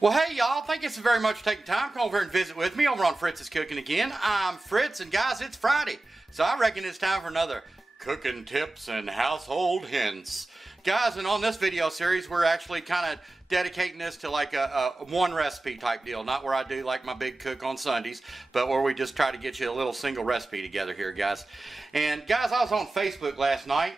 Well, hey, y'all. Thank you so very much for taking time. Come over and visit with me over on Fritz's Cooking Again. I'm Fritz, and guys, it's Friday. So I reckon it's time for another cooking tips and household hints. Guys, and on this video series, we're actually kind of dedicating this to like a, a, one recipe type deal. Not where I do like my big cook on Sundays, but where we just try to get you a little single recipe together here, guys. And guys, I was on Facebook last night,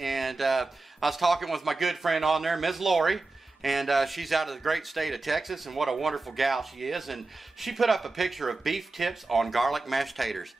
and uh, I was talking with my good friend on there, Ms. Lori and uh, she's out of the great state of Texas, and what a wonderful gal she is. And she put up a picture of beef tips on garlic mashed taters.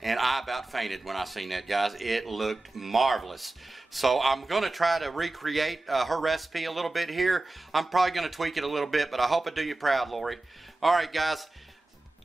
And I about fainted when I seen that, guys. It looked marvelous. So I'm going to try to recreate uh, her recipe a little bit here. I'm probably going to tweak it a little bit, but I hope I do you proud, Lori. All right, guys.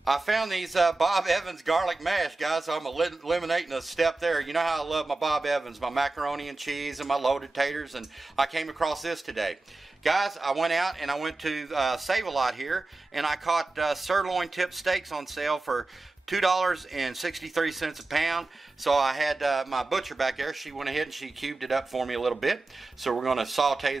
I found these uh, Bob Evans garlic mash, guys, so I'm eliminating a step there. You know how I love my Bob Evans, my macaroni and cheese and my loaded taters, and I came across this today. Guys, I went out and I went to uh, Save-A-Lot here, and I caught uh, sirloin tip steaks on sale for $2.63 a pound. So I had uh, my butcher back there. She went ahead and she cubed it up for me a little bit. So we're going to saute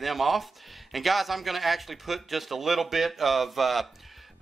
them off. And guys, I'm going to actually put just a little bit of uh,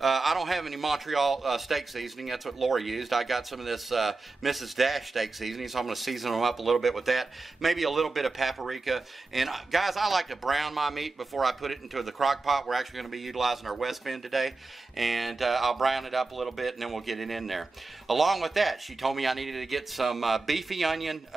uh, I don't have any Montreal uh, steak seasoning. That's what Lori used. I got some of this uh, Mrs. Dash steak seasoning, so I'm going to season them up a little bit with that. Maybe a little bit of paprika. And uh, guys, I like to brown my meat before I put it into the crock pot. We're actually going to be utilizing our West Bend today. And uh, I'll brown it up a little bit, and then we'll get it in there. Along with that, she told me I needed to get some uh, beefy onion,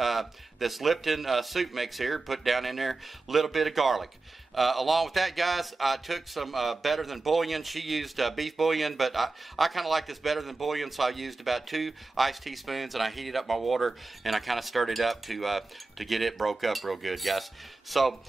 this Lipton soup mix here, put down in there, a little bit of garlic. Uh, along with that, guys, I took some uh, Better Than Bouillon. She used uh, beef bouillon, but I, I kind of like this Better Than Bouillon, so I used about two iced teaspoons, and I heated up my water, and I kind of stirred it up to, uh, to get it broke up real good, guys. So,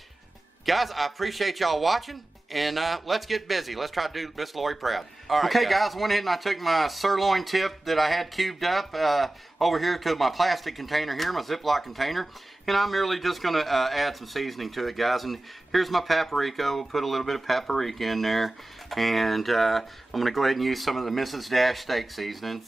guys, I appreciate y'all watching and uh, let's get busy. Let's try to do Miss Lori proud. All right, okay, guys. guys, went ahead and I took my sirloin tip that I had cubed up uh, over here to my plastic container here, my Ziploc container, and I'm merely just going to uh, add some seasoning to it, guys. And here's my paprika. We'll put a little bit of paprika in there, and uh, I'm going to go ahead and use some of the Mrs. Dash steak seasoning.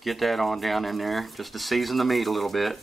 Get that on down in there, just to season the meat a little bit.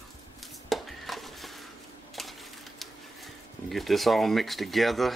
Get this all mixed together.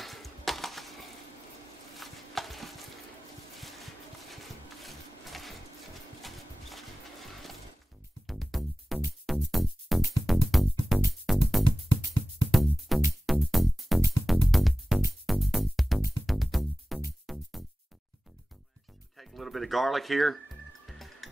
Of garlic here.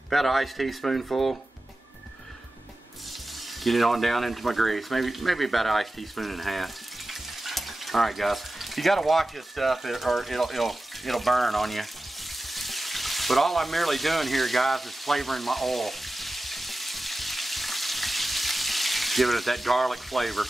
About an iced teaspoonful. Get it on down into my grease. Maybe maybe about an iced teaspoon and a half. All right, guys. You got to watch this stuff, or it'll it'll it'll burn on you. But all I'm merely doing here, guys, is flavoring my oil. Giving it that garlic flavor.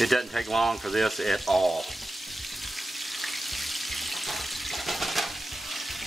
It doesn't take long for this at all.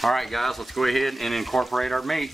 All right, guys, let's go ahead and incorporate our meat.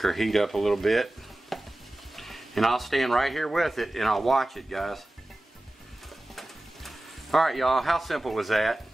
Her heat up a little bit. And I'll stand right here with it and I'll watch it, guys. All right, y'all, how simple was that?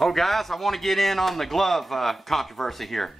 Oh, guys, I want to get in on the glove uh, controversy here.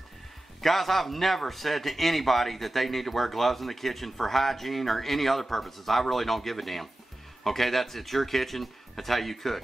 Guys, I've never said to anybody that they need to wear gloves in the kitchen for hygiene or any other purposes. I really don't give a damn. Okay, that's it's your kitchen. That's how you cook.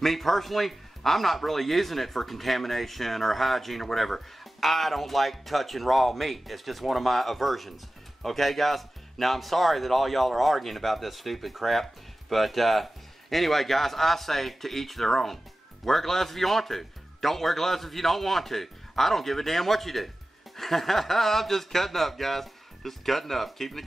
Me personally, I'm not really using it for contamination or hygiene or whatever. I don't like touching raw meat. It's just one of my aversions. Okay, guys? Now, I'm sorry that all y'all are arguing about this stupid crap. But uh, anyway, guys, I say to each their own. Wear gloves if you want to. Don't wear gloves if you don't want to. I don't give a damn what you do. I'm just cutting up, guys. Just cutting up, keeping it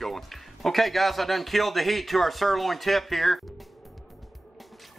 going. Okay, guys, I done killed the heat to our sirloin tip here.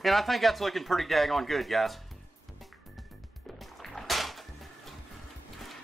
And I think that's looking pretty daggone good, guys.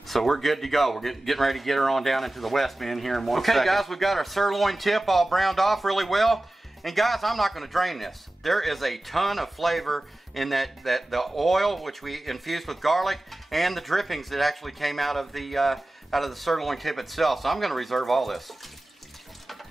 So we're good to go. We're getting, getting ready to get her on down into the West Bend here in one okay, second. Okay guys, we've got our sirloin tip all browned off really well. And guys, I'm not going to drain this. There is a ton of flavor in that, that the oil, which we infused with garlic, and the drippings that actually came out of the uh, out of the sirloin tip itself. So I'm going to reserve all this.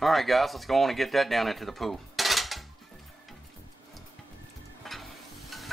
All right, guys, let's go on and get that down into the pool.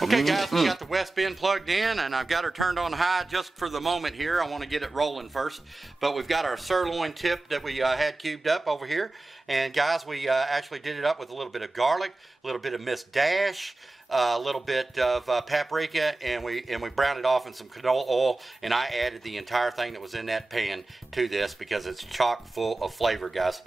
Okay guys, we got the west Bend plugged in and I've got her turned on high just for the moment here. I want to get it rolling first. But we've got our sirloin tip that we uh, had cubed up over here. And guys, we uh, actually did it up with a little bit of garlic, a little bit of Miss Dash, uh, a little bit of uh, paprika, and we and we browned it off in some canola oil. And I added the entire thing that was in that pan to this because it's chock full of flavor, guys.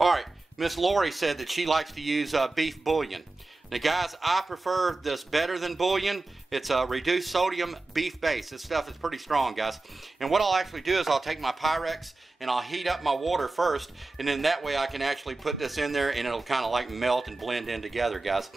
All right, Miss Lori said that she likes to use uh, beef bouillon. Now guys, I prefer this better than bouillon. It's a reduced sodium beef base. This stuff is pretty strong, guys. And what I'll actually do is I'll take my Pyrex and I'll heat up my water first, and then that way I can actually put this in there and it'll kind of like melt and blend in together, guys.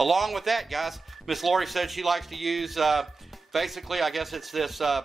Along with that, guys, Miss Lori said she likes to use, uh, basically, I guess it's this uh,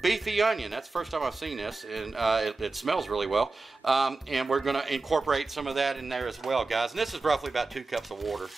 beefy onion. That's the first time I've seen this, and uh, it, it, smells really well. Um, and we're going to incorporate some of that in there as well, guys. And this is roughly about two cups of water.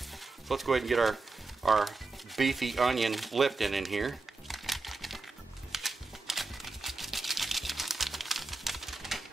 So let's go ahead and get our, our beefy onion Lipton in here.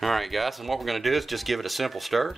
All right, guys, and what we're going to do is just give it a simple stir.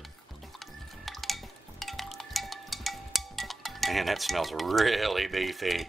Man, that smells really beefy.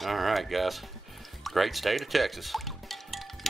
All right, guys. Great state of Texas.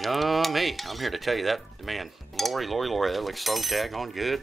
Yummy. I'm here to tell you that, man, Lori, Lori, Lori, that looks so daggone good.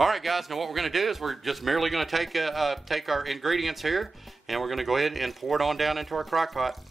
All right, guys. Now what we're to do is we're just merely to take uh, uh, take our ingredients here, and we're to go ahead and pour it on down into our crock pot.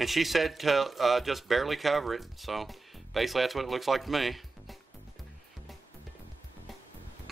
And she said to uh, just barely cover it. So basically, that's what it looks like to me.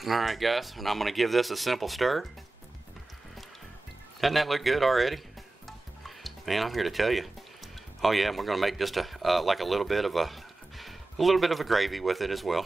All right, guys. And I'm to give this a simple stir. Doesn't that look good already? Man, I'm here to tell you. Oh yeah, and we're to make just a uh, like a little bit of a a little bit of a gravy with it as well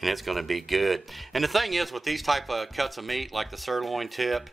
and it's going to be good. And the thing is, with these type of cuts of meat, like the sirloin tip,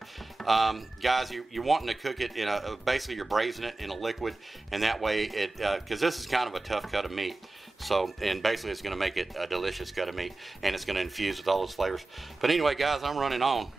um, guys, you, you're wanting to cook it in a, basically you're braising it in a liquid, and that way it, because uh, this is kind of a tough cut of meat. So, and basically it's going to make it a delicious cut of meat, and it's going to infuse with all those flavors. But anyway, guys, I'm running on.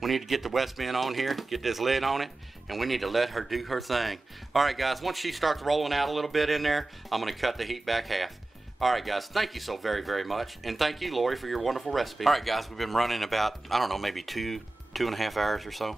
We need to get the West Bend on here, get this lid on it, and we need to let her do her thing. All right, guys, once she starts rolling out a little bit in there, I'm going to cut the heat back half. All right, guys, thank you so very, very much. And thank you, Lori, for your wonderful recipe. All right, guys, we've been running about, I don't know, maybe two, two and a half hours or so.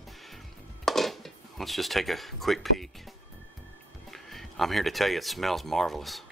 Let's just take a quick peek. I'm here to tell you it smells marvelous.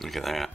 Look at that.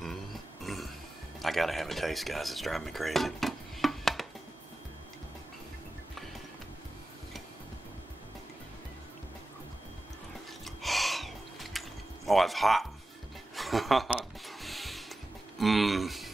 Mm. I gotta have a taste, guys. It's driving me crazy. Oh, it's hot. Mmm.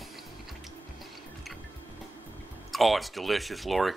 oh, it's delicious, Lori.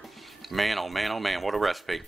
Man, oh man, oh man, what a recipe.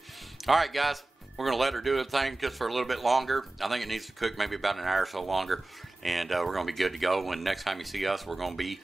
All right, guys, we're to let her do the thing just for a little bit longer. I think it needs to cook maybe about an hour or so longer, and uh, we're to be good to go. When next time you see us, we're to be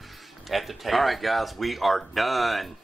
at the table. All right, guys, we are done.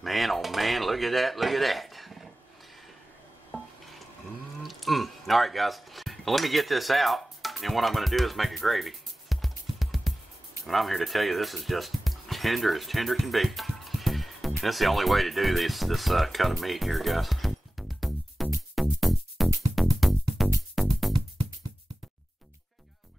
Man, oh man, look at that, look at that. Mm -mm. All right, guys. Now let me get this out, and what I'm going to do is make a gravy. And I'm here to tell you this is just tender as tender can be. That's the only way to do this, this uh, cut of meat here, guys.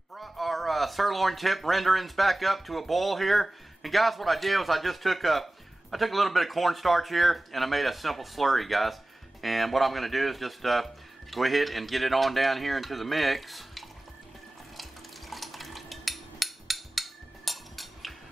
brought our uh, sirloin tip renderings back up to a boil here. And guys, what I did was I just took a, I took a little bit of cornstarch here and I made a simple slurry, guys. And what I'm going to do is just uh, go ahead and get it on down here into the mix.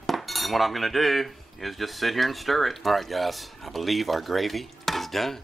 And what I'm going to do is just sit here and stir it. All right, guys, I believe our gravy is done.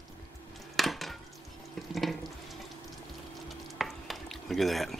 Look at that.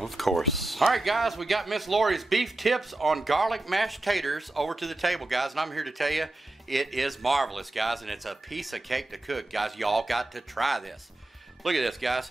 Of course. All right, guys, we got Miss Lori's beef tips on garlic mashed taters over to the table, guys, and I'm here to tell you it is marvelous, guys, and it's a piece of cake to cook. Guys, y'all got to try this. Look at this, guys.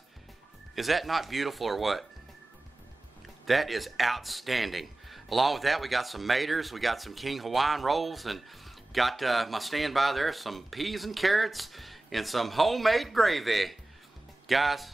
Is that not beautiful or what? That is outstanding. Along with that, we got some maters, we got some King Hawaiian rolls, and got uh, my standby there, some peas and carrots, and some homemade gravy. Guys,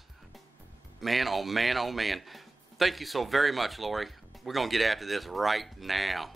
man, oh man, oh man. thank you so very much, Lori. We're gonna get after this right now.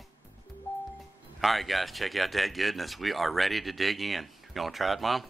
All right, guys, check out that goodness. We are ready to dig in. You gonna try it, Mom?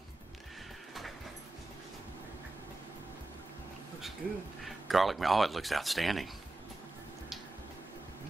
Looks good. Garlic, oh, it looks outstanding.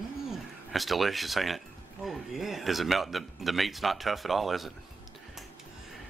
Mm. That's delicious, ain't it? Oh, yeah. Does it melt? The, the meat's not tough at all, is it?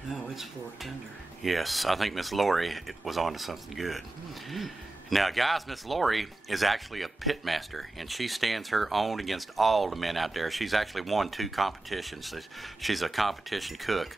No, it's fork tender. Yes, I think Miss Lori was on to something good. Mm-hmm. Now, guys, Miss Lori is actually a pit master, and she stands her own against all the men out there. She's actually won two competitions. She's a competition cook.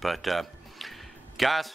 But, uh, guys,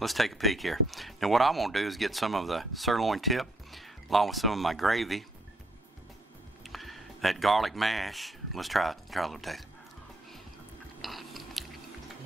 let's take a peek here. Now, what I'm going to do is get some of the sirloin tip, along with some of my gravy, that garlic mash. Let's try, try a little taste.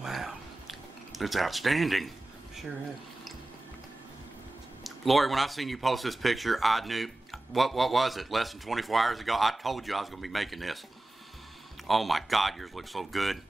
Wow. It's outstanding. Sure is. Lori, when I seen you post this picture, I knew what what was it? Less than 24 hours ago, I told you I was going to be making this. Oh my God, yours looks so good.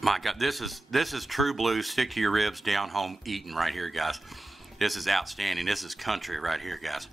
My God, this is this is true blue. Stick to your ribs, down home eating right here, guys. This is outstanding. This is country right here, guys.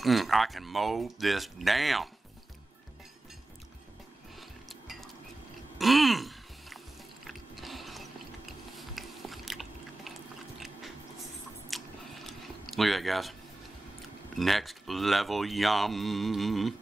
Mm, I can mow this down. Look at that, guys. Next level yum.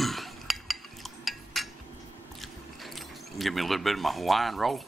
Give me a little bit of my Hawaiian roll.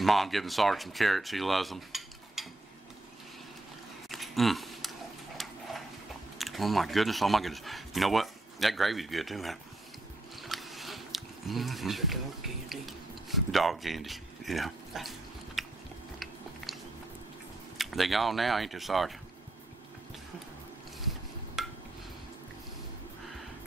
Mom giving Sarge some carrots. She loves them. Mmm. Oh my goodness. Oh my goodness. You know what? That gravy's good too, man. Mm-hmm. dog candy. Dog candy. Yeah. They gone now, ain't they, Sarge?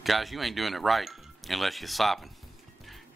Guys, you ain't doing it right unless you're sopping.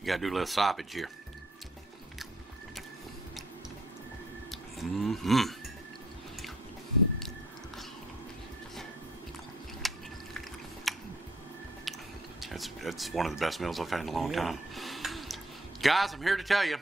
You gotta do a little soppage here. Mm-hmm. That's, that's one of the best meals I've had in a long Yeah. time. Guys, I'm here to tell you,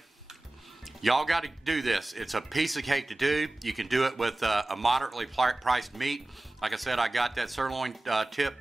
Y'all got to do this. It's a piece of cake to do. You can do it with uh, a moderately priced meat. Like I said, I got that sirloin uh, tip,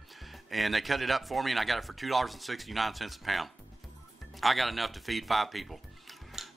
and they cut it up for me, and I got it for two dollars and sixty nine cents a pound. I got enough to feed five people.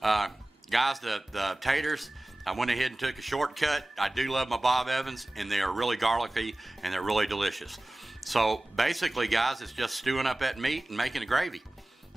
Uh, guys, the the taters. I went ahead and took a shortcut. I do love my Bob Evans, and they are really garlicky and they're really delicious. So basically, guys, it's just stewing up that meat and making a gravy.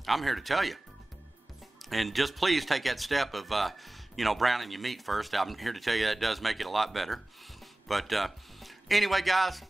I'm here to tell you. And just please take that step of, uh, you know, browning your meat first. I'm here to tell you that does make it a lot better. But uh, anyway, guys,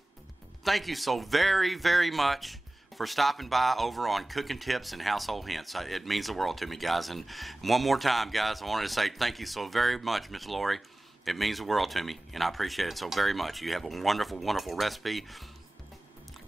thank you so very, very much for stopping by over on Cooking Tips and Household Hints. It means the world to me, guys. And one more time, guys, I wanted to say thank you so very much, Miss Lori. It means the world to me, and I appreciate it so very much. You have a wonderful, wonderful recipe.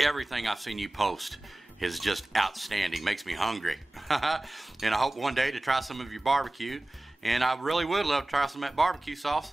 Everything I've seen you post is just outstanding. Makes me hungry. and I hope one day to try some of your barbecue. And I really would love to try some of that barbecue sauce.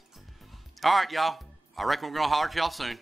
All right, y'all. I reckon we're going to holler at y'all soon.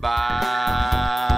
Bye.